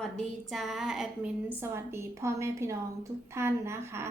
วัสดีจ้าแอดมินสวัสดีพ่อแม่พี่น้องทุกท่านนะคะ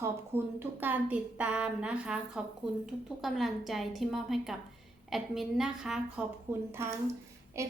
ขอบคุณทุกการติดตามนะคะ ขอบคุณทุกๆกำลังใจที่มอบให้กับแอดมินนะคะ ขอบคุณทั้ง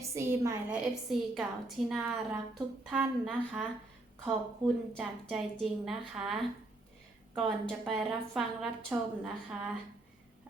FC ใหม่และ FC เก่าที่น่ารักทุกท่านนะคะ ขอบคุณจากใจจริงนะคะ ก่อนจะไปรับฟังรับชมนะคะ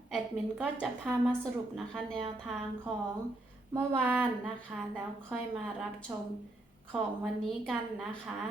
แอดมินก็จะพามาสรุปนะคะแนวทางของเมื่อวานนะคะ แล้วค่อยมารับชม ของวันนี้กันนะคะ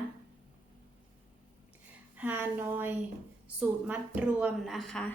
ฮานอย สูตรมัดรวมนะคะ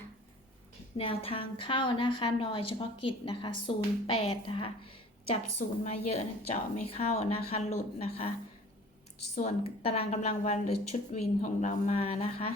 แนวทางเข้านะคะนอยเฉพาะกิจนะคะ 08 นะคะ จับศูนย์มาเยอะนะเจาะไม่เข้านะคะหลุดนะคะ ส่วนตารางกำลังวันหรือชุดวินของเรามานะคะ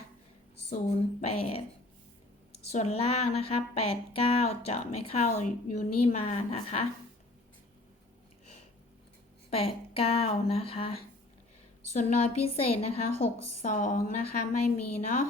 08 ส่วนล่างนะคะ 89 เจาะไม่เข้ายูนี่มานะคะ 89 นะคะ ส่วนน้อยพิเศษนะคะ 62 นะคะ ไม่มีเนาะ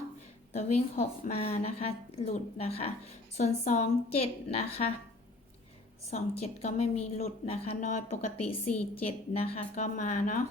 ตัววิ่ง 6 มานะคะ หลุดนะคะ ส่วน 27 นะคะ 27 ก็ไม่มีหลุดนะคะ น้อยปกติ 47 นะคะ ก็มาเนาะ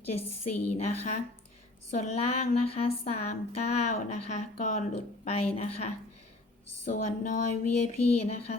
4774 นะคะ ส่วนล่างนะคะ 39 นะคะ ก็หลุดไปนะคะ ส่วนน้อย VIP นะคะ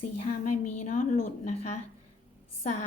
45 45ไม่มีเนาะหลุดนะคะ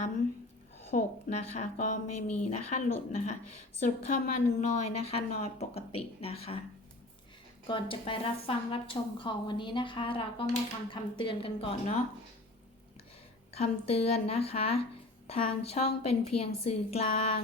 36นะคะก็ไม่มีนะคะหลุดนะคะ สรุปเข้ามาหนึ่งน้อยนะคะน้อยปกตินะคะ ก่อนจะไปรับฟังรับชมของวันนี้นะคะ เราก็มาฟังคำเตือนกันก่อนเนาะคำเตือนนะคะ ทางช่องเป็นเพียงสื่อกลาง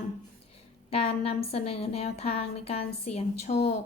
การนำเสนอแนวทางในการเสี่ยงโชค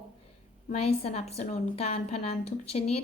ไม่สนับสนุนการพนันทุกชนิด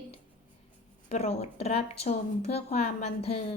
โปรดรับชมเพื่อความบันเทิง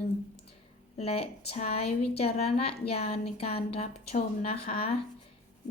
และใช้วิจารณญาณในการรับชมนะคะ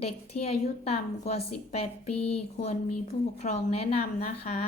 เด็กที่อายุต่ำกว่า 18 ปี ควรมีผู้ปกครองแนะนำนะคะ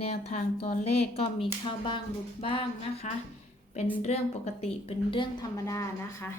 แนวทางตัวเลขก็มีเข้าบ้างหลุดบ้างนะคะ เป็นเรื่องปกติเป็นเรื่องธรรมดานะคะ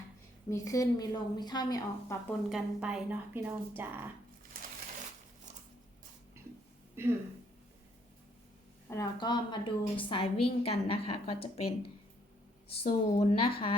มีขึ้นมีลงมีเข้ามีออกปะปนกันไปเนาะพี่น้องจ๋าเรา ก็มาดูสายวิ่งกันนะคะ ก็จะเป็นศูนย์นะคะ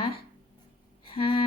ห้า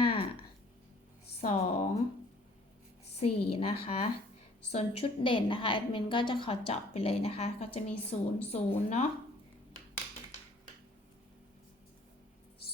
สองสี่นะคะส่วนชุดเด่นนะคะแอดมินก็จะขอเจาะไปเลยนะคะ ก็จะมีศูนย์ศูนย์เนาะ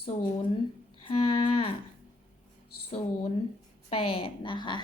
ศูนย์ห้าศูนย์แปดนะคะ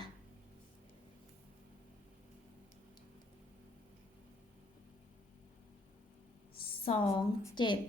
สองเจ็ด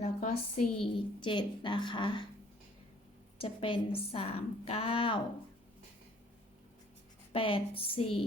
แล้วก็สี่เจ็ดนะคะ จะเป็นสามเก้าแปดสี่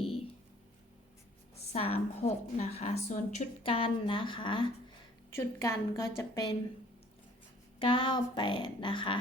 สามหกนะคะ ส่วนชุดกันนะคะ ชุดกันก็จะเป็นเก้าแปดนะคะ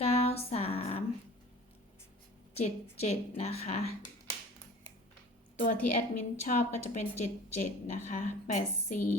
เก้าสาม เจ็ดเจ็ดนะคะ ตัวที่แอดมินชอบก็จะเป็น 77 นะคะ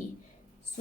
84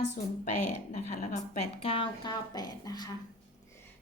0508 นะคะ แล้วก็ 8998 นะคะ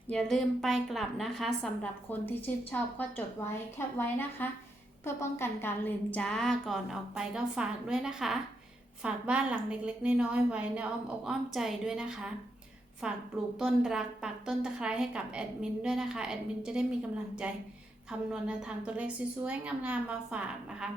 อย่าลืมไปกลับนะคะสำหรับคนที่ชื่นชอบก็จดไว้แคปไว้นะคะ เพื่อป้องกันการลืมจ้าก่อนออกไปก็ฝากด้วยนะคะ ฝากบ้านหลังเล็กๆ น้อยๆไว้ในอ้อมอกอ้อมใจด้วยนะคะฝากปลูกต้นรักปักต้นตะไคร้ให้กับแอดมินด้วยนะคะ แอดมินจะได้มีกำลังใจ คำนวณแนวทางตัวเลขสวยๆงามๆมาฝากนะคะ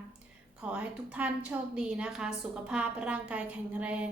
ขอให้ทุกท่านโชคดีนะคะ สุขภาพร่างกายแข็งแรง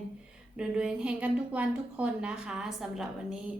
รวยๆเฮงกันทุกวันทุกคนนะคะสำหรับวันนี้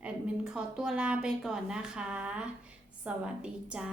แอดมินขอตัวลาไปก่อนนะคะ สวัสดีจ้า